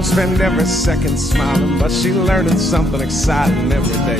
don't spend every second smiling, but she learning something exciting every day.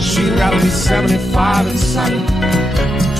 She'd rather be 75 and sunny,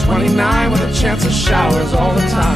29 with a chance of showers all the time.